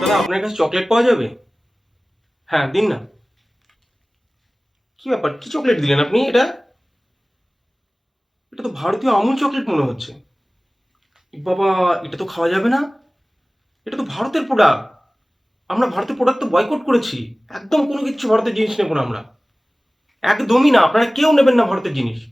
দাদা আপনার কাছে চকলেট পাওয়া যাবে? হ্যাঁ দিন না। কি ব্যাপার? কি চকলেট দিলেন আপনি এটা? এটা তো ভারতীয় আমুল চকলেট মনে হচ্ছে। বাবা, এটা তো খাওয়া যাবে না। এটা তো ভারতের প্রোডাক্ট আমরা ভারতের প্রোডাক্ট তো বয়কট করেছি। একদম কোনো কিছু ভারতের জিনিস নেব না আমরা। একদমই না। আপনারা কেউ নেবেন না ভারতের জিনিস।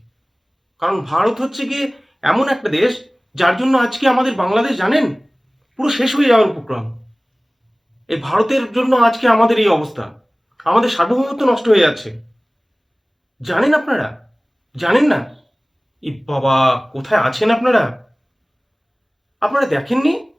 কারণ ভারত হচ্ছে গিয়ে এমন একটা দেশ, যার জন্য আজকে আমাদের বাংলাদেশ, জানেন? পুরো শেষ হয়ে যাওয়ার উপক্রম। এই ভারতের জন্য আজকে আমাদের এই অবস্থা। আমাদের সার্বভৌমত্ব নষ্ট হয়ে যাচ্ছে। জানেন আপনারা? জানেন না? ই বাবা, কোথায় আছেন আপনারা? আপনারা দেখেননি?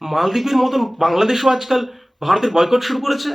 মালদ্বীপের মতন বাংলাদেশও আজকাল ভারতের বয়কট শুরু করেছে?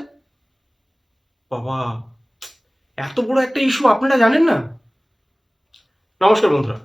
বাবা, এত বড় একটা ইস্যু আপনারা জানেন না? নমস্কার বন্ধুরা।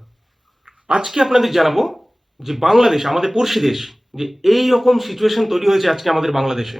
আজকে আপনাদের জানাব যে বাংলাদেশ, আমাদের পড়শি দেশ যে এই রকম সিচুয়েশন তৈরি হয়েছে আজকে আমাদের বাংলাদেশে।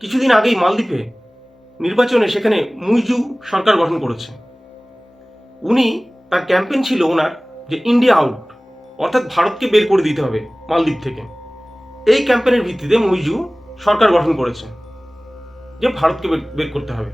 কিছুদিন আগেই মালদ্বীপে নির্বাচনে সেখানে মুইজু সরকার গঠন করেছে। উনি তার ক্যাম্পেন ছিল ওনার যে ইন্ডিয়া আউট অর্থাৎ ভারতকে বের করে দিতে হবে মালদ্বীপ থেকে। এই ক্যাম্পেনের ভিত্তিতে মুইজু সরকার গঠন করেছে যে ভারতকে বের- বের করতে হবে।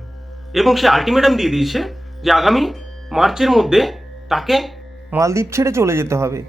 এবং সে আলটিমেটাম দিয়ে দিয়েছে যে আগামী মার্চের মধ্যে তাকে মালদ্বীপ ছেড়ে চলে যেতে হবে।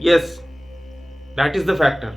Yes that is the factor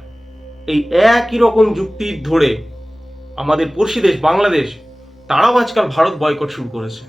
এই একই রকম যুক্তি ধরে আমাদের পড়শি দেশ বাংলাদেশ, তারাও আজকাল ভারত বয়কট শুরু করেছে।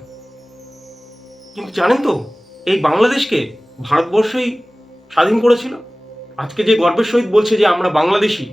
কিন্তু জানেন তো, এই বাংলাদেশকে ভারতবর্ষই স্বাধীন করেছিল? আজকে যে গর্বের সহিত বলছে যে আমরা বাংলাদেশি,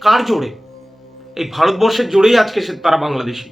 কার জোরে? এই ভারতবর্ষের জোরেই আজকে সে তারা বাংলাদেশি।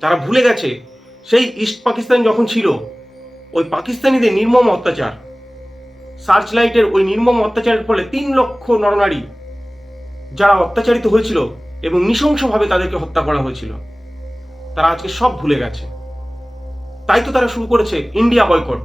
তারা ভুলে গেছে, সেই ইস্ট পাকিস্তান যখন ছিল, ওই পাকিস্তানিদের নির্মম অত্যাচার সার্চ লাইটের ওই নির্মম অত্যাচারের ফলে তিন লক্ষ নরনারী যারা অত্যাচারিত হয়েছিল এবং নৃশংসভাবে তাদেরকে হত্যা করা হয়েছিল, তারা আজকে সব ভুলে গেছে। তাই তো তারা শুরু করেছে ইন্ডিয়া বয়কট।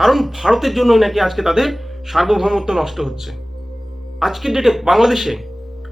কারণ ভারতের জন্যই নাকি আজকে তাদের সার্বভৌমত্ব নষ্ট হচ্ছে। আজকের ডেটে বাংলাদেশে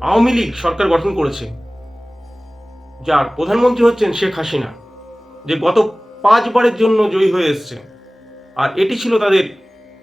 আওয়ামী লীগ সরকার গঠন করেছে, যার প্রধানমন্ত্রী হচ্ছেন শেখ হাসিনা, যে গত পাঁচবারের জন্য জয়ী হয়ে এসছে। আর এটি ছিল তাদের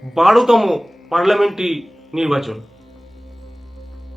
বারোতম পার্লামেন্টারি নির্বাচন।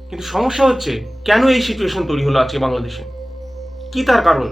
কিন্তু সমস্যা হচ্ছে, কেন এই সিচুয়েশন তৈরি হলো আজকে বাংলাদেশে? কি তার কারণ?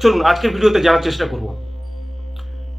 চলুন, আজকের ভিডিওতে জানার চেষ্টা করব।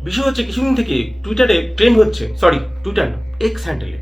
বিষয় হচ্ছে, কিছুদিন থেকে টুইটারে ট্রেন্ড হচ্ছে সরি টুইটার এক্স হ্যান্ডেলে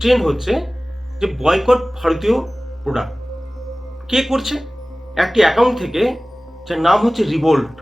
ট্রেন্ড হচ্ছে যে বয়কট ভারতীয় প্রোডাক্ট কে করছে? একটি অ্যাকাউন্ট থেকে, যার নাম হচ্ছে রিভোল্ট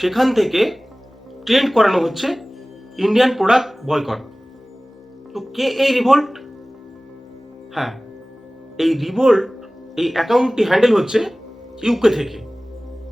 সেখান থেকে ট্রেন্ড করানো হচ্ছে ইন্ডিয়ান প্রোডাক্ট বয়কট তো কে এই রিভোল্ট হ্যাঁ এই রিভোল্ট এই অ্যাকাউন্টটি হ্যান্ডেল হচ্ছে ইউকে থেকে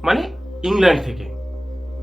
মানে ইংল্যান্ড থেকে।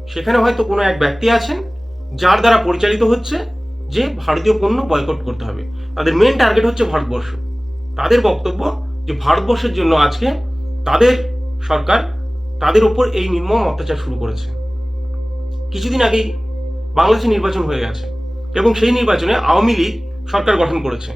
সেখানে হয়তো কোনো এক ব্যক্তি আছেন যার দ্বারা পরিচালিত হচ্ছে যে ভারতীয় পণ্য বয়কট করতে হবে। তাদের মেন টার্গেট হচ্ছে ভারতবর্ষ। তাদের বক্তব্য যে ভারতবর্ষের জন্য আজকে তাদের সরকার তাদের ওপর এই নির্মম অত্যাচার শুরু করেছে। কিছুদিন আগেই বাংলাদেশে নির্বাচন হয়ে গেছে এবং সেই নির্বাচনে আওয়ামী লীগ সরকার গঠন করেছে।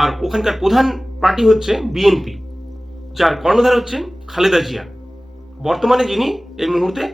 আর ওখানকার প্রধান পার্টি হচ্ছে বিএনপি, যার কর্ণধার হচ্ছেন খালেদা জিয়া। বর্তমানে যিনি এই মুহূর্তে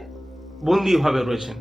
বন্দীভাবে রয়েছেন।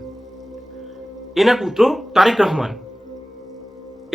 এনার পুত্র তারেক রহমান।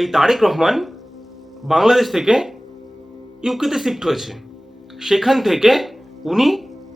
এই তারেক রহমান বাংলাদেশ থেকে ইউকেতে শিফট হয়েছে। সেখান থেকে উনি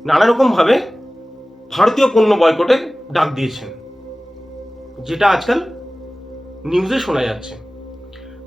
নানা রকমভাবে ভারতীয় পণ্য বয়কটের ডাক দিয়েছেন, যেটা আজকাল নিউজে শোনা যাচ্ছে।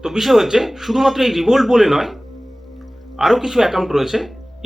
তো বিষয় হচ্ছে, শুধুমাত্র এই রিভোল্ট বলে নয়, আরও কিছু অ্যাকাউন্ট রয়েছে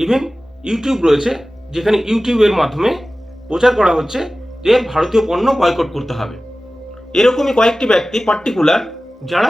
ইভেন ইউটিউব রয়েছে, যেখানে ইউটিউবের মাধ্যমে প্রচার করা হচ্ছে যে ভারতীয় পণ্য বয়কট করতে হবে। এরকমই কয়েকটি ব্যক্তি পার্টিকুলার যারা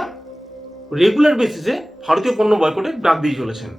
রেগুলার বেসিসে ভারতীয় পণ্য বয়কটের ডাক দিয়ে চলেছেন।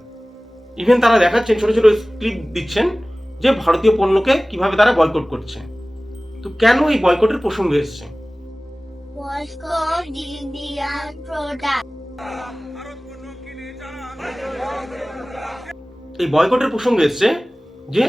ইভেন তারা দেখাচ্ছেন, ছোট ছোট ক্লিপ দিচ্ছেন যে ভারতীয় পণ্যকে কীভাবে তারা বয়কট করছে। তো কেন এই বয়কটের প্রসঙ্গ এসছে? এই বয়কটের প্রসঙ্গ এসছে যে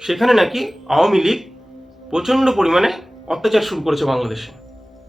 সেখানে নাকি আওয়ামী লীগ প্রচণ্ড পরিমাণে অত্যাচার শুরু করেছে বাংলাদেশে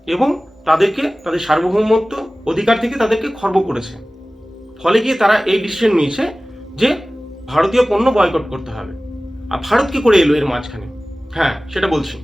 এবং তাদেরকে, তাদের সার্বভৌমত্ব অধিকার থেকে তাদেরকে খর্ব করেছে। ফলে গিয়ে তারা এই ডিসিশন নিয়েছে যে ভারতীয় পণ্য বয়কট করতে হবে। আর ভারত কি করে এলো এর মাঝখানে? হ্যাঁ সেটা বলছি।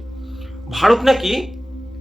ভারত নাকি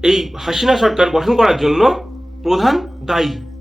এই হাসিনা সরকার গঠন করার জন্য প্রধান দায়ী।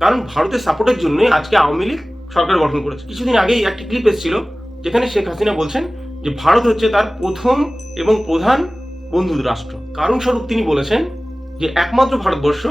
কারণ ভারতের সাপোর্টের জন্যই আজকে আওয়ামী লীগ সরকার গঠন করেছে। কিছুদিন আগেই একটি ক্লিপ এসেছিল, যেখানে শেখ হাসিনা বলছেন যে, ভারত হচ্ছে তার প্রথম এবং প্রধান বন্ধু রাষ্ট্র। কারণ স্বরূপ তিনি বলেছেন যে, একমাত্র ভারতবর্ষ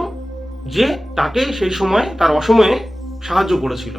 যে তাকে সেই সময়, তার অসময়ে সাহায্য করেছিল।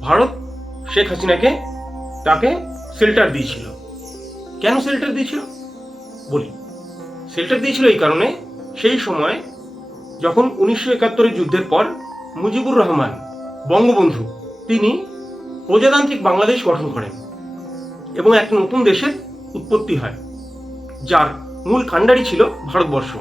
ভারত শেখ হাসিনাকে তাকে শেল্টার দিয়েছিল। কেন শেল্টার দিয়েছিল? বলি শেল্টার দিয়েছিল এই কারণে সেই সময় যখন উনিশশো একাত্তরের যুদ্ধের পর মুজিবুর রহমান, বঙ্গবন্ধু, তিনি প্রজাতান্ত্রিক বাংলাদেশ গঠন করেন এবং এক নতুন দেশের উৎপত্তি হয়, যার মূল কাণ্ডারি ছিল ভারতবর্ষ।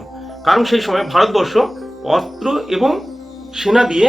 কারণ সেই সময় ভারতবর্ষ অস্ত্র এবং সেনা দিয়ে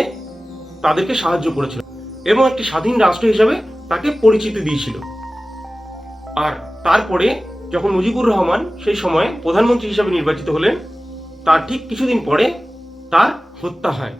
তাদেরকে সাহায্য করেছিল এবং একটি স্বাধীন রাষ্ট্র হিসাবে তাকে পরিচিতি দিয়েছিল। আর তারপরে যখন মুজিবুর রহমান সেই সময় প্রধানমন্ত্রী হিসাবে নির্বাচিত হলেন, তার ঠিক কিছুদিন পরে তার হত্যা হয়।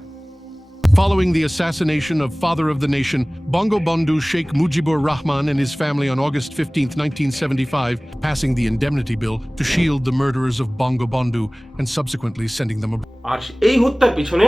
Following the assassination of father of the nation, Bongo Bondu Sheikh Mujibur Rahman and his family on August 15, 1975, passing the indemnity bill to shield the murderers of Bongo Bondu and subsequently sending them abroad. আর এই হত্যার পিছনে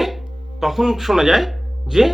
তখন শোনা যায় যে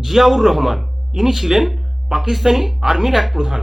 জিয়াউর রহমান ইনি ছিলেন পাকিস্তানি আর্মির এক প্রধান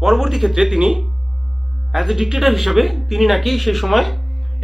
পরবর্তী ক্ষেত্রে তিনি অ্যাজ এ ডিক্টেটর হিসেবে তিনি নাকি সেই সময়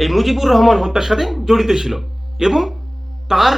এই মুজিবুর রহমান হত্যার সাথে জড়িত ছিল এবং তার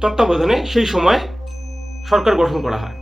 তত্ত্বাবধানে সেই সময় সরকার গঠন করা হয়।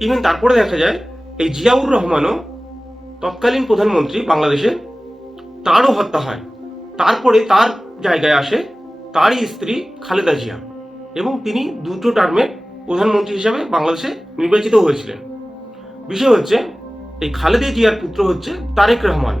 ইভেন তারপরে দেখা যায়, এই জিয়াউর রহমানও তৎকালীন প্রধানমন্ত্রী বাংলাদেশে তারও হত্যা হয়। তারপরে তার জায়গায় আসে তারই স্ত্রী খালেদা জিয়া এবং তিনি দুটো টার্মের প্রধানমন্ত্রী হিসাবে বাংলাদেশে নির্বাচিত হয়েছিলেন। বিষয় হচ্ছে, এই খালেদা জিয়ার পুত্র হচ্ছে তারেক রহমান।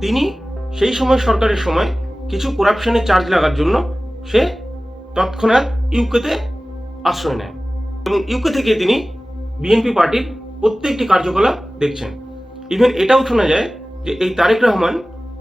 তিনি সেই সময় সরকারের সময় কিছু করাপশনের চার্জ লাগার জন্য সে তৎক্ষণাৎ ইউকেতে আশ্রয় নেয় এবং ইউকে থেকে তিনি বিএনপি পার্টির প্রত্যেকটি কার্যকলাপ দেখছেন। ইভেন এটাও শোনা যায় যে এই তারেক রহমান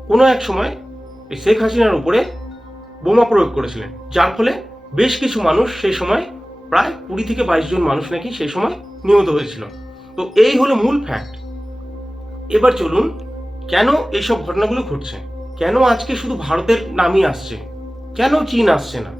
কোনো এক সময় এই শেখ হাসিনার উপরে বোমা প্রয়োগ করেছিলেন, যার ফলে বেশ কিছু মানুষ সেই সময় প্রায় কুড়ি থেকে বাইশ জন মানুষ নাকি সেই সময় নিহত হয়েছিল। তো এই হলো মূল ফ্যাক্ট এবার চলুন, কেন এইসব ঘটনাগুলো ঘটছে? কেন আজকে শুধু ভারতের নামই আসছে? কেন চীন আসছে না?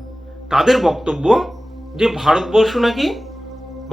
তাদের বক্তব্য যে ভারতবর্ষ নাকি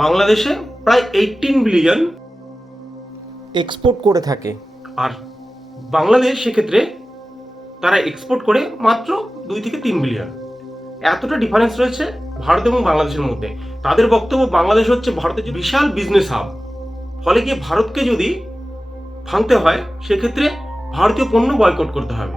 বাংলাদেশে প্রায় এইটিন বিলিয়ন এক্সপোর্ট করে থাকে। আর বাংলাদেশ সেক্ষেত্রে তারা এক্সপোর্ট করে মাত্র দুই থেকে তিন বিলিয়ন এতটা ডিফারেন্স রয়েছে ভারত এবং বাংলাদেশের মধ্যে। তাদের বক্তব্য বাংলাদেশ হচ্ছে ভারতের বিশাল বিজনেস হাব ফলে গিয়ে ভারতকে যদি ভাঙতে হয় সেক্ষেত্রে ভারতীয় পণ্য বয়কট করতে হবে।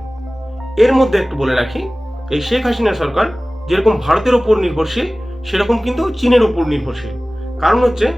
এর মধ্যে একটু বলে রাখি এই শেখ হাসিনা সরকার যেরকম ভারতের ওপর নির্ভরশীল, সেরকম কিন্তু চীনের ওপর নির্ভরশীল। কারণ হচ্ছে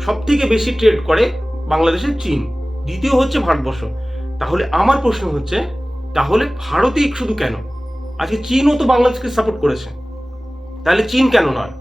সব থেকে বেশি ট্রেড করে বাংলাদেশের চীন। দ্বিতীয় হচ্ছে ভারতবর্ষ। তাহলে আমার প্রশ্ন হচ্ছে, তাহলে ভারতই শুধু কেন? আজকে চীনও তো বাংলাদেশকে সাপোর্ট করেছে। তাহলে চীন কেন নয়?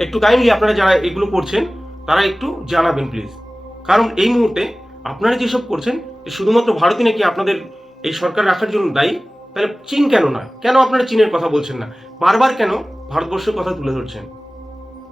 একটু কাইন্ডলি আপনারা যারা এগুলো করছেন, তারা একটু জানাবেন প্লিজ কারণ এই মুহূর্তে আপনারা যেসব করছেন শুধুমাত্র ভারতই নাকি আপনাদের এই সরকার রাখার জন্য দায়ী। তাহলে চীন কেন নয়? কেন আপনারা চীনের কথা বলছেন না? বারবার কেন ভারতবর্ষের কথা তুলে ধরছেন?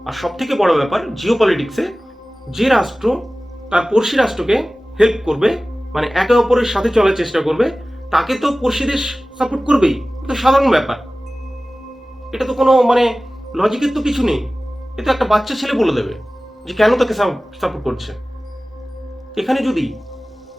আর সব থেকে বড় ব্যাপার জিও পলিটিক্সে যে রাষ্ট্র তার পড়শি রাষ্ট্রকে হেল্প করবে মানে একে অপরের সাথে চলার চেষ্টা করবে, তাকে তো পড়শি দেশ সাপোর্ট করবেই। এটা তো সাধারণ ব্যাপার। এটা তো কোনো মানে লজিকের তো কিছু নেই। এ তো একটা বাচ্চা ছেলে বলে দেবে যে কেন তাকে সাপোর্ট করছে। এখানে যদি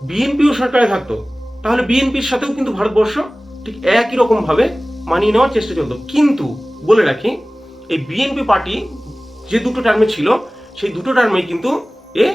বিএনপিও সরকারে থাকতো, তাহলে বিএনপির সাথেও কিন্তু ভারতবর্ষ ঠিক একই রকম ভাবে মানিয়ে নেওয়ার চেষ্টা চলতো। কিন্তু বলে রাখি, এই বিএনপি পার্টি যে দুটো টার্মে ছিল, সেই দুটো টার্মে কিন্তু এ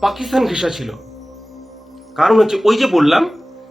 পাকিস্তান ঘেঁষা ছিল। কারণ হচ্ছে ওই যে বললাম,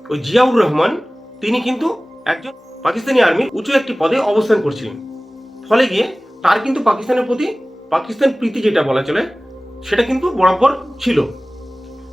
ওই জিয়াউর রহমান, তিনি কিন্তু একজন পাকিস্তানি আর্মির উঁচু একটি পদে অবস্থান করছিলেন। ফলে গিয়ে তার কিন্তু পাকিস্তানের প্রতি পাকিস্তান প্রীতি যেটা বলা চলে, সেটা কিন্তু বরাবর ছিল।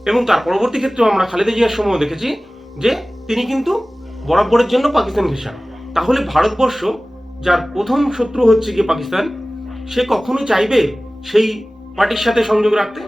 এবং তার পরবর্তী ক্ষেত্রে আমরা খালেদা জিয়ার সময় দেখেছি যে তিনি কিন্তু বরাবরের জন্য পাকিস্তান ঘেঁষা তাহলে ভারতবর্ষ যার প্রথম শত্রু হচ্ছে গিয়ে পাকিস্তান সে কখনো চাইবে সেই পার্টির সাথে সংযোগ রাখতে?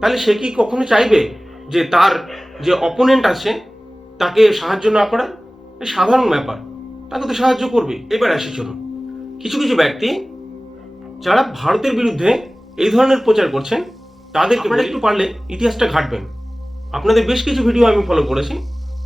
তাহলে সে কি কখনো চাইবে যে তার যে অপোনেন্ট আছে তাকে সাহায্য না করার? সাধারণ ব্যাপার। তাকে তো সাহায্য করবে। এবার আসি চলুন। কিছু কিছু ব্যক্তি যারা ভারতের বিরুদ্ধে এই ধরনের প্রচার করছেন তাদেরকে একটু পারলে ইতিহাসটা ঘাটবেন। আপনাদের বেশ কিছু ভিডিও আমি ফলো করেছি।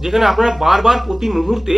যেখানে আপনারা বারবার প্রতি মুহূর্তে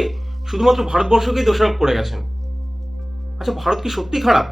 শুধুমাত্র ভারতবর্ষকেই দোষারোপ করে গেছেন। আচ্ছা ভারত কি সত্যি খারাপ?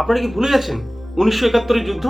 আপনারা কি ভুলে গেছেন উনিশশো একাত্তরের যুদ্ধ?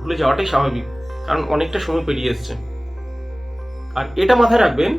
ভুলে যাওয়াটাই স্বাভাবিক, কারণ অনেকটা সময় পেরিয়ে এসছে। আর এটা মাথায় রাখবেন,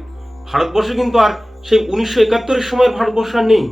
ভারতবর্ষে কিন্তু আর সেই উনিশশো একাত্তরের সময়ের ভারতবর্ষ আর নেই।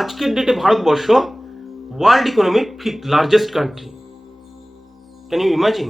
আজকের ডেটে Bharatvarsha world economic fifth largest country can you imagine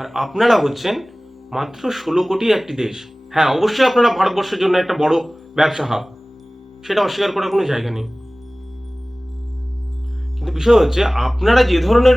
আর আপনারা হচ্ছেন মাত্র ষোলো কোটি একটি দেশ। হ্যাঁ অবশ্যই আপনারা ভারতবর্ষের জন্য একটা বড় ব্যবসা হাব। সেটা অস্বীকার করার কোনো জায়গা নেই। কিন্তু বিষয় হচ্ছে, আপনারা যে ধরনের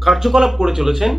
কার্যকলাপ করে চলেছেন,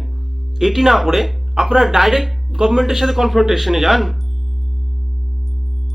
এটি না করে আপনারা ডাইরেক্ট গভর্নমেন্টের সাথে কনফ্রন্টেশনে যান।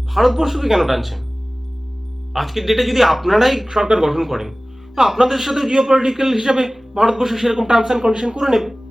ভারতবর্ষকে কেন টানছেন? আজকের ডেটে যদি আপনারাই সরকার গঠন করেন, তো আপনাদের সাথে জিও পলিটিক্যাল হিসাবে ভারতবর্ষ সেরকম টার্মস অ্যান্ড কন্ডিশন করে নেবে।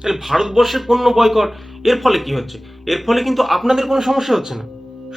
তাহলে ভারতবর্ষের পণ্য বয়কট এর ফলে কি হচ্ছে? এর ফলে কিন্তু আপনাদের কোনো সমস্যা হচ্ছে না।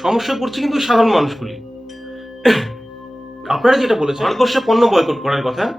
সমস্যা পড়ছে কিন্তু সাধারণ মানুষগুলি। আপনারা যেটা বলেছেন, ভারতবর্ষে পণ্য বয়কট করার কথা,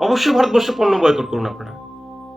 অবশ্যই ভারতবর্ষে পণ্য বয়কট করুন আপনারা।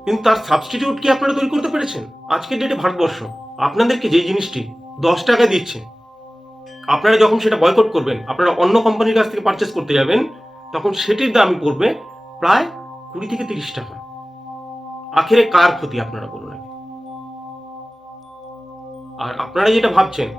কিন্তু তার সাবস্টিটিউট কি আপনারা তৈরি করতে পেরেছেন? আজকের ডেটে ভারতবর্ষ, আপনাদেরকে যে জিনিসটি দশ টাকা দিচ্ছে, আপনারা যখন সেটা বয়কট করবেন, আপনারা অন্য কোম্পানির কাছ থেকে পারচেস করতে যাবেন, তখন সেটির দাম পড়বে প্রায় কুড়ি থেকে তিরিশ টাকা। আখেরে কার ক্ষতি আপনারা বলুন আর আপনারা যেটা ভাবছেন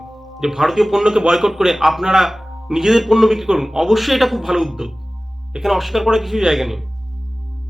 যে ভারতীয় পণ্যকে বয়কট করে আপনারা নিজেদের পণ্য বিক্রি করুন, অবশ্যই এটা খুব ভালো উদ্যোগ। এখানে অস্বীকার করার কিছু জায়গা নেই।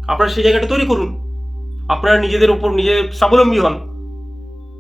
আপনারা সেই জায়গাটা তৈরি করুন। আপনারা নিজেদের উপর নিজে স্বাবলম্বী হন,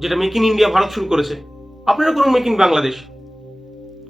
যেটা মেক ইন ইন্ডিয়া ভারত শুরু করেছে। আপনারা করুন মেক ইন বাংলাদেশ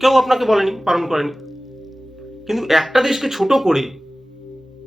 কেউ আপনাকে বলেনি, পালন করেনি। কিন্তু একটা দেশকে ছোট করে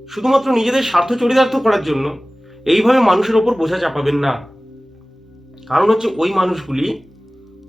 শুধুমাত্র নিজেদের স্বার্থ চরিতার্থ করার জন্য এইভাবে মানুষের ওপর বোঝা চাপাবেন না। কারণ হচ্ছে ওই মানুষগুলি,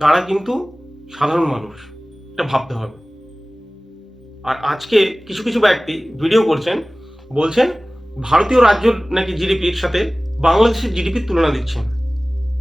তারা কিন্তু সাধারণ মানুষ। এটা ভাবতে হবে। আর আজকে কিছু কিছু ব্যক্তি ভিডিও করছেন, বলছেন ভারতীয় রাজ্য নাকি জিডিপির সাথে বাংলাদেশের জিডিপির তুলনা দিচ্ছেন।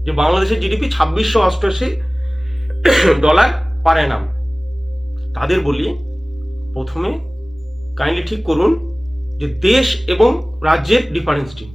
যে বাংলাদেশের জিডিপি ছাব্বিশশো অষ্টআশি ডলার পার অ্যানাম। তাদের বলি, প্রথমে কাইন্ডলি ঠিক করুন যে দেশ এবং রাজ্যের ডিফারেন্সটি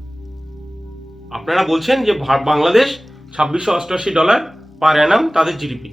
আপনারা বলছেন যে বাংলাদেশ ছাব্বিশশো অষ্টআশি ডলার পার অ্যানাম তাদের জিডিপি,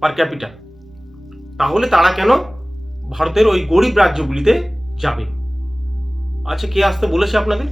পার ক্যাপিটা। তাহলে তারা কেন ভারতের ওই গরিব রাজ্যগুলিতে যাবে? আচ্ছা কে আসতে বলেছে আপনাদের?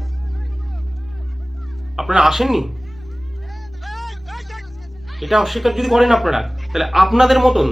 আপনারা আসেননি? এটা অস্বীকার যদি করেন আপনারা, তাহলে আপনাদের মতন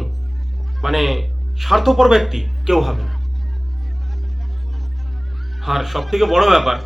মানে স্বার্থপর ব্যক্তি কেউ হবে না। আর সব থেকে বড় ব্যাপার,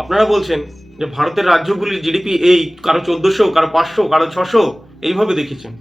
আপনারা বলছেন যে ভারতের রাজ্যগুলির জিডিপি এই, কারও চোদ্দশো, কারও পাঁচশো, কারও ছশো, এইভাবে দেখেছেন।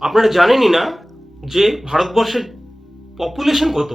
আপনারা জানেনই না যে ভারতবর্ষের পপুলেশন কত?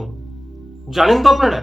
জানেন তো আপনারা?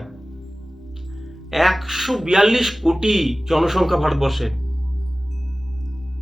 একশো বিয়াল্লিশ কোটি জনসংখ্যা ভারতবর্ষের।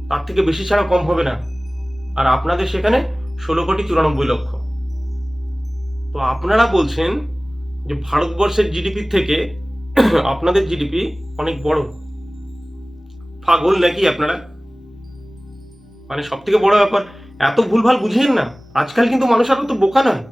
তার থেকে বেশি ছাড়া কম হবে না। আর আপনাদের সেখানে ষোলো কোটি চুরানব্বই লক্ষ। তো আপনারা বলছেন যে ভারতবর্ষের জিডিপি থেকে আপনাদের জিডিপি অনেক বড়। পাগল নাকি আপনারা? মানে সব থেকে বড় ব্যাপার, এত ভুলভাল বুঝেন না। আজকাল কিন্তু মানুষ আর তো বোকা নয়।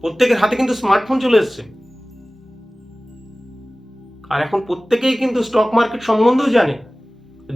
প্রত্যেকের হাতে কিন্তু স্মার্টফোন চলে এসছে। আর এখন প্রত্যেকেই কিন্তু স্টক মার্কেট সম্বন্ধেও জানে।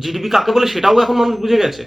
জিডিপি কাকে বলে সেটাও এখন মানুষ বুঝে গেছে।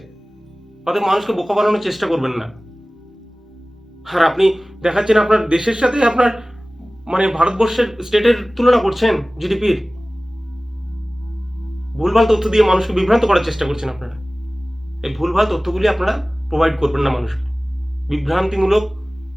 অতএব মানুষকে বোকা বানানোর চেষ্টা করবেন না। আর আপনি দেখাচ্ছেন আপনার দেশের সাথে আপনার মানে ভারতবর্ষের স্টেটের তুলনা করছেন জিডিপির ভুলভাল তথ্য দিয়ে মানুষকে বিভ্রান্ত করার চেষ্টা করছেন আপনারা। এই ভুলভাল তথ্যগুলি আপনারা প্রোভাইড করবেন না মানুষকে। বিভ্রান্তিমূলক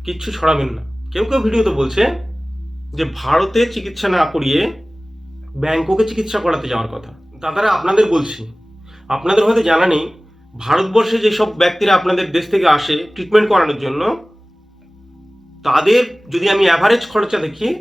কিচ্ছু ছড়াবেন না। কেউ কেউ ভিডিওতে বলছে যে ভারতে চিকিৎসা না করিয়ে ব্যাংককে চিকিৎসা করাতে যাওয়ার কথা। দাদারা আপনাদের বলছি। আপনাদের হয়তো জানা নেই, ভারতবর্ষে যেসব ব্যক্তিরা আপনাদের দেশ থেকে আসে ট্রিটমেন্ট করানোর জন্য, তাদের যদি আমি অ্যাভারেজ খরচা দেখি,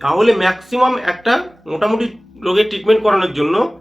তাহলে ম্যাক্সিমাম একটা মোটামুটি রোগের ট্রিটমেন্ট করানোর জন্য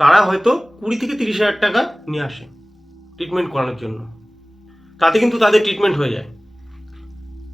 তারা হয়তো কুড়ি থেকে তিরিশ হাজার টাকা নিয়ে আসে ট্রিটমেন্ট করানোর জন্য। তাতে কিন্তু তাদের ট্রিটমেন্ট হয়ে যায়।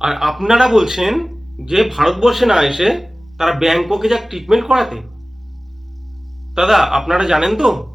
আর আপনারা বলছেন যে ভারতবর্ষে না এসে তারা ব্যাংককে যা ট্রিটমেন্ট করাতে। দাদা, আপনারা জানেন তো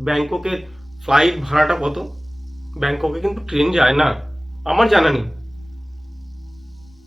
ব্যাংককের ফ্লাইট ভাড়াটা কত? ব্যাংককে কিন্তু ট্রেন যায় না। আমার জানা নেই।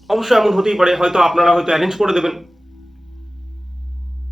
অবশ্যই এমন হতেই পারে, হয়তো আপনারা হয়তো অ্যারেঞ্জ করে দেবেন।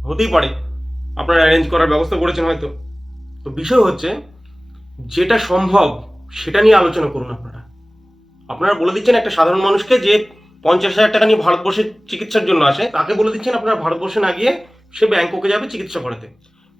হতেই পারে। আপনারা অ্যারেঞ্জ করার ব্যবস্থা করেছেন হয়তো। তো বিষয় হচ্ছে, যেটা সম্ভব সেটা নিয়ে আলোচনা করুন আপনারা। আপনারা বলে দিচ্ছেন একটা সাধারণ মানুষকে যে পঞ্চাশ হাজার টাকা নিয়ে ভারতবর্ষে চিকিৎসার জন্য আসে, তাকে বলে দিচ্ছেন আপনারা ভারতবর্ষে না গিয়ে সে ব্যাংককে যাবে চিকিৎসা করাতে।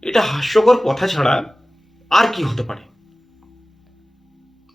এটা হাস্যকর কথা ছাড়া আর কি হতে পারে?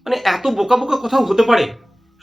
মানে এত বোকা বোকা কথাও হতে পারে?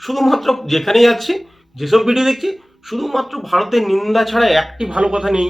শুধুমাত্র যেখানে যাচ্ছি, যেসব ভিডিও দেখছি, শুধুমাত্র ভারতের নিন্দা ছাড়া একটি ভালো কথা নেই।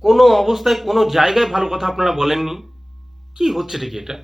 কোনো অবস্থায় কোনো জায়গায় ভালো কথা আপনারা বলেননি? কি হচ্ছে ঠিকই এটা?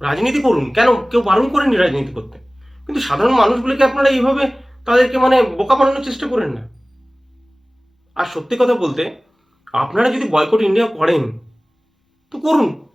রাজনীতি করুন। কেন? কেউ বারণ করেনি রাজনীতি করতে। কিন্তু সাধারণ মানুষগুলোকে আপনারা এইভাবে তাদেরকে মানে বোকা বানানোর চেষ্টা করেন না। আর সত্যি কথা বলতে, আপনারা যদি বয়কট ইন্ডিয়া করেন, তো করুন।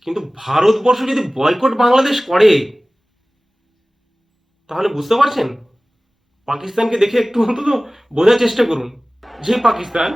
কিন্তু ভারতবর্ষ যদি বয়কট বাংলাদেশ করে, তাহলে বুঝতে পারছেন? পাকিস্তানকে দেখে একটু অন্তত বোঝার চেষ্টা করুন। যে পাকিস্তান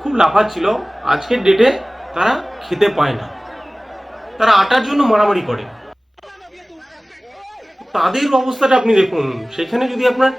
খুব লাফাচ্ছিল আজকের ডেটে তারা খেতে পায় না। তারা আটার জন্য মারামারি করে। তাদের অবস্থাটা আপনি দেখুন, সেখানে যদি আপনার,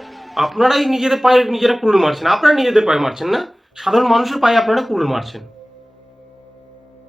আপনারাই নিজেদের পায়ে নিজেরা কুড়ুল মারছেন, আপনারা নিজেদের পায়ে মারছেন না, সাধারণ মানুষের পায়ে আপনারা কুড়ুল মারছেন।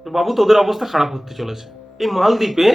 তো বাবু, তোদের অবস্থা খারাপ হতে চলেছে। এই মালদ্বীপে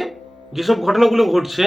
যেসব ঘটনাগুলো ঘটছে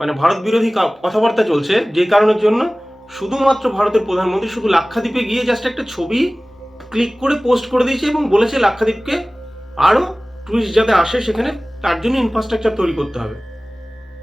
মানে ভারত বিরোধী কথাবার্তা চলছে, যে কারণের জন্য শুধুমাত্র ভারতের প্রধানমন্ত্রী শুধু লাক্ষাদ্বীপে গিয়ে জাস্ট একটা ছবি ক্লিক করে পোস্ট করে দিয়েছে এবং বলেছে লাক্ষাদ্বীপকে আরও টুরিস্ট যাতে আসে সেখানে, তার জন্য ইনফ্রাস্ট্রাকচার তৈরি করতে হবে।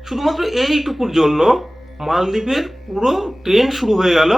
শুধুমাত্র এইটুকুর জন্য মালদ্বীপের পুরো ট্রেন শুরু হয়ে গেল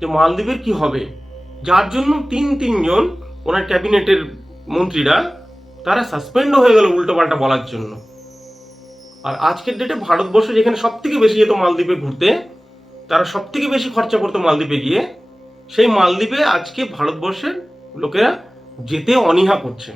যে মালদ্বীপের কি হবে। যার জন্য তিন তিনজন ওনার ক্যাবিনেটের মন্ত্রীরা, তারা সাসপেন্ডও হয়ে গেল উল্টোপাল্টা বলার জন্য। আর আজকের ডেটে ভারতবর্ষ যেখানে সব থেকে বেশি যেত মালদ্বীপে ঘুরতে তারা সব থেকে বেশি খরচা করতো মালদ্বীপে গিয়ে, সেই মালদ্বীপে আজকে ভারতবর্ষের লোকেরা যেতে অনীহা করছে।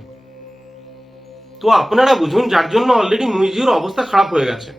তো আপনারা বুঝুন, যার জন্য অলরেডি মুইজির অবস্থা খারাপ হয়ে গেছে।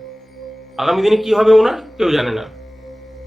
আগামী দিনে কি হবে ওনার, কেউ জানে না।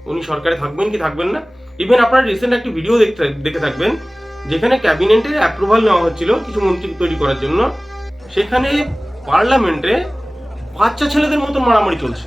উনি সরকারে থাকবেন কি থাকবেন না? ইভেন আপনারা রিসেন্ট একটি ভিডিও দেখতে, দেখে থাকবেন, যেখানে ক্যাবিনেটের অ্যাপ্রুভাল নেওয়া হচ্ছিল কিছু মন্ত্রী তৈরি করার জন্য। সেখানে পার্লামেন্টে বাচ্চা ছেলেদের মতো মারামারি চলছে।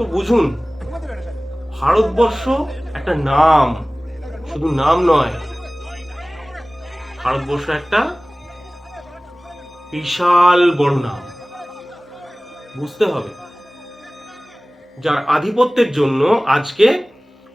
তো বুঝুন, ভারতবর্ষ একটা নাম, শুধু নাম নয়, ভারতবর্ষ একটা বিশাল বড় নাম। বুঝতে হবে। যার আধিপত্যের জন্য আজকে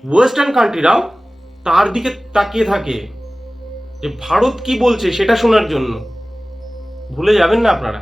ওয়েস্টার্ন কান্ট্রিরাও তার দিকে তাকিয়ে থাকে, যে ভারত কি বলছে সেটা শোনার জন্য। ভুলে যাবেন না আপনারা।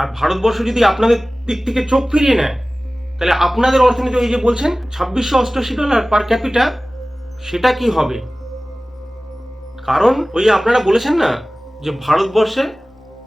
আর ভারতবর্ষ যদি আপনাদের দিক থেকে চোখ ফিরিয়ে নেয়, তাহলে আপনাদের অর্থনীতি ওই যে বলছেন, ছাব্বিশশো অষ্টআশি ডলার পার ক্যাপিটা সেটা কি হবে? কারণ ওই আপনারা বলেছেন না যে ভারতবর্ষে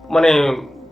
মানে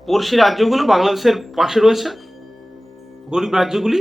পড়শি রাজ্যগুলো বাংলাদেশের পাশে রয়েছে, গরিব রাজ্যগুলি,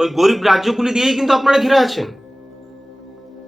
ওই গরিব রাজ্যগুলি দিয়েই কিন্তু আপনারা ঘিরে আছেন।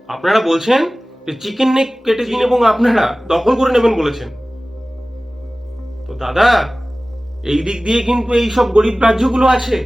আপনারা বলছেন যে চিকেন নেক কেটে দিন এবং আপনারা দখল করে নেবেন বলেছেন। দাদা, এই দিক দিয়ে কিন্তু এই সব গরিব রাজ্যগুলো আছে।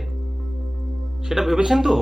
সেটা ভেবেছেন তো?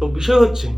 তো বিষয় হচ্ছে,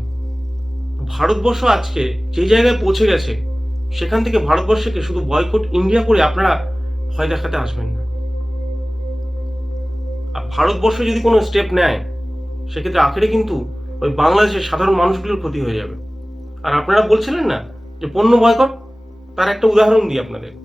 ভারতবর্ষ আজকে যে জায়গায় পৌঁছে গেছে, সেখান থেকে ভারতবর্ষকে শুধু বয়কট ইন্ডিয়া করে আপনারা ভয় দেখাতে আসবেন না। আর ভারতবর্ষ যদি কোনো স্টেপ নেয়, সেক্ষেত্রে আখেরে কিন্তু ওই বাংলাদেশের সাধারণ মানুষগুলোর ক্ষতি হয়ে যাবে। আর আপনারা বলছিলেন না যে পণ্য বয়কট? তার একটা উদাহরণ দিই আপনাদের।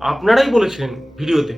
আপনারাই বলেছিলেন ভিডিওতে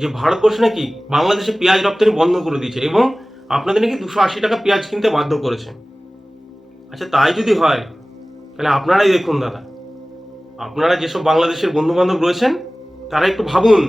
যে ভারতবর্ষ নাকি বাংলাদেশে পেঁয়াজ রপ্তানি বন্ধ করে দিয়েছে এবং আপনাদের নাকি দুশো আশি টাকা পেঁয়াজ কিনতে বাধ্য করেছে। আচ্ছা তাই যদি হয়, তাহলে আপনারাই দেখুন দাদা। আপনারা যেসব বাংলাদেশের বন্ধু বান্ধব রয়েছেন, তারা একটু ভাবুন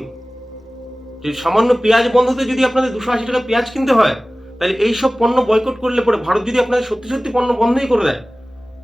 যে সামান্য পেঁয়াজ বন্ধতে যদি আপনাদের দুশো আশি টাকা পেঁয়াজ কিনতে হয়, তাহলে এই সব পণ্য বয়কট করলে পরে ভারত যদি আপনাদের সত্যি সত্যি পণ্য বন্ধই করে দেয়,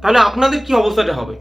তাহলে আপনাদের কি অবস্থাটা হবে?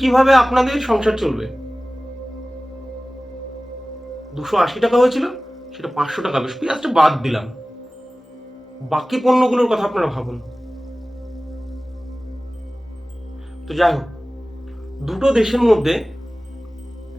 কীভাবে আপনাদের সংসার চলবে? দুশো আশি টাকা হয়েছিল, সেটা পাঁচশো টাকা বেশ। পেঁয়াজটা বাদ দিলাম। বাকি পণ্যগুলোর কথা আপনারা ভাবুন। তো যাই হোক, দুটো দেশের মধ্যে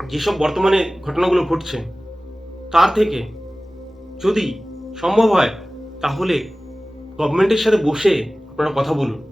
যেসব বর্তমানে ঘটনাগুলো ঘটছে, তার থেকে যদি সম্ভব হয়, তাহলে গভর্নমেন্টের সাথে বসে আপনারা কথা বলুন।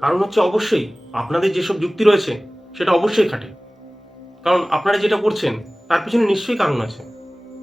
কারণ হচ্ছে অবশ্যই আপনাদের যেসব যুক্তি রয়েছে, সেটা অবশ্যই খাটে। কারণ আপনারা যেটা করছেন, তার পিছনে নিশ্চয়ই কারণ আছে।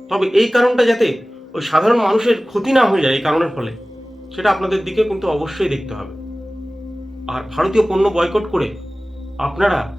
তবে এই কারণটা যাতে ওই সাধারণ মানুষের ক্ষতি না হয়ে যায় এই কারণের ফলে, সেটা আপনাদের দিকে কিন্তু অবশ্যই দেখতে হবে। আর ভারতীয় পণ্য বয়কট করে আপনারা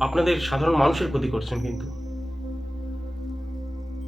আপনাদের সাধারণ মানুষের ক্ষতি করছেন কিন্তু।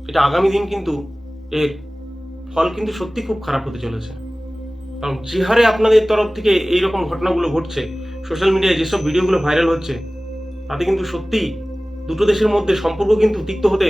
এটা আগামী দিন কিন্তু এর ফল কিন্তু সত্যি খুব খারাপ হতে চলেছে। কারণ যে হারে আপনাদের তরফ থেকে এইরকম ঘটনাগুলো ঘটছে। সোশ্যাল মিডিয়ায় যেসব ভিডিওগুলো ভাইরাল হচ্ছে, তাতে কিন্তু সত্যিই দুটো দেশের মধ্যে সম্পর্ক কিন্তু তিক্ত হতে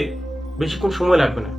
বেশিক্ষণ সময় লাগবে না।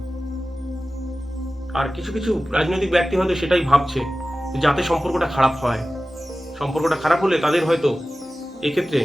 আর কিছু কিছু রাজনৈতিক ব্যক্তি হয়তো সেটাই ভাবছে যাতে সম্পর্কটা খারাপ হয়। সম্পর্কটা খারাপ হলে তাদের হয়তো এক্ষেত্রে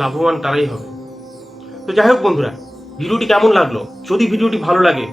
লাভবান তারাই হবে। তো যাই হোক বন্ধুরা, ভিডিওটি কেমন লাগল? যদি ভিডিওটি ভালো লাগে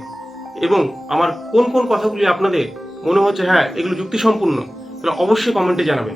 এবং আমার কোন কোন কথাগুলি আপনাদের মনে হচ্ছে হ্যাঁ এগুলো যুক্তিসম্পূর্ণ। তাহলে অবশ্যই কমেন্টে জানাবেন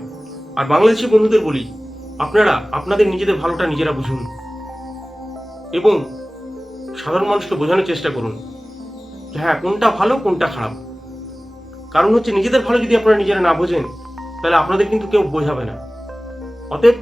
আর বাংলাদেশি বন্ধুদের বলি, আপনারা, আপনাদের নিজেদের ভালোটা নিজেরা বুঝুন। এবং সাধারণ মানুষকে বোঝানোর চেষ্টা করুন যে হ্যাঁ কোনটা ভালো, কোনটা খারাপ। কারণ হচ্ছে, নিজেদের ভালো যদি আপনারা নিজেরা না বোঝেন, তাহলে আপনাদের কিন্তু কেউ বোঝাবে না। অতএব,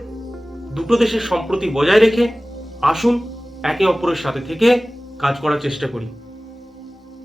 দুটো দেশের সম্প্রতি বজায় রেখে আসুন, একে অপরের সাথে থেকে কাজ করার চেষ্টা করি।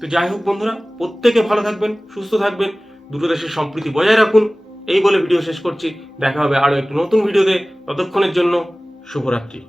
তো যাই হোক বন্ধুরা, প্রত্যেকে ভালো থাকবেন, সুস্থ থাকবেন, দুটো দেশের সম্প্রীতি বজায় রাখুন। এই বলে ভিডিও শেষ করছি। দেখা হবে আরও একটি নতুন ভিডিওতে ততক্ষণের জন্য শুভরাত্রি।